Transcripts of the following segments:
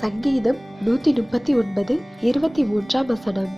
சங்கீதம் நூத்தி முப்பத்தி ஒன்பது இருபத்தி மூன்றாம் வசனம்.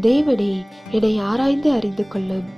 தேவனே என்னை ஆராய்ந்து அறிந்து கொள்ளும்.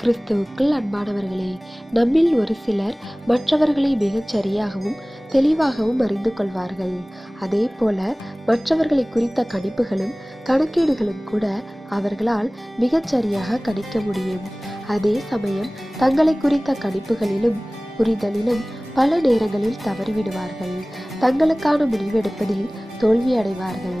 கிறிஸ்துவுக்குள் அன்பானவர்களே நம்மில் ஒரு சிலர் மற்றவர்களை மிகச் சரியாகவும் தெளிவாகவும் அறிந்து கொள்வார்கள். அதே போல மற்றவர்களை குறித்த கணிப்புகளும் கணக்கீடுகளும் கூட அவர்களால் மிகச் சரியாக கணிக்க முடியும். அதே சமயம் தங்களை குறித்த கணிப்புகளிலும் புரிதலிலும் பல நேரங்களில் தவறிவிடுவார்கள். தங்களுக்கான முடிவெடுப்பதில் தோல்வி அடைவார்கள்.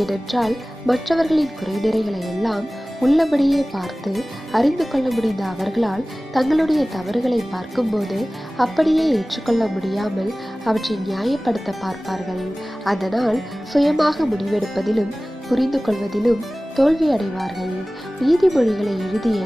ஏனென்றால் மற்றவர்களின் குறைநிறைகளை எல்லாம் உள்ளபடியே பார்த்து அறிந்து கொள்ள முடிந்த அவர்களால் தங்களுடைய தவறுகளை பார்க்கும்போது அப்படியே ஏற்றுக்கொள்ள முடியாமல் அவற்றை நியாயப்படுத்த பார்ப்பார்கள். அதனால் சுயமாக முடிவெடுப்பதிலும் புரிந்து கொள்வதிலும் தோல்வி அடைவார்கள். நீதிமொழிகளை எழுதிய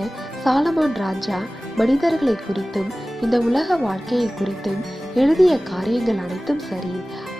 சாலமான் ராஜா மனிதர்களை குறித்தும் இந்த உலக வாழ்க்கையை குறித்தும் எழுதிய காரியங்கள் அனைத்தும் சரி.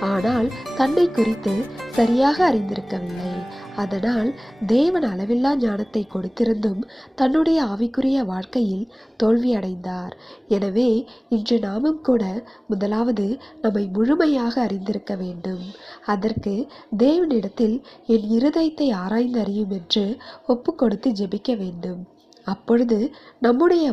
ஆனால் தன்னை குறித்து சரியாக அறிந்திருக்கவில்லை. அதனால் தேவன் அளவில்லா ஞானத்தை கொடுத்திருந்தும் தன்னுடைய ஆவிக்குரிய வாழ்க்கையில் தோல்வியடைந்தார் எனவே இன்று நாமும் கூட முதலாவது நம்மை முழுமையாக அறிந்திருக்க வேண்டும். அதற்கு தேவனிடத்தில் என் இருதயத்தை ஆராய்ந்து அறியும் என்று ஒப்பு கொடுத்து ஜெபிக்க வேண்டும். அப்பொழுது நம்முடைய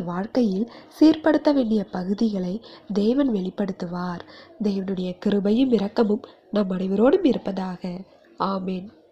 வாழ்க்கையில் சீர்படுத்த வேண்டிய பகுதிகளை தேவன் வெளிப்படுத்துவார். தேவனுடைய கிருபையும் இரக்கமும் நம் அனைவரோடும் இருப்பதாக. ஆமேன்.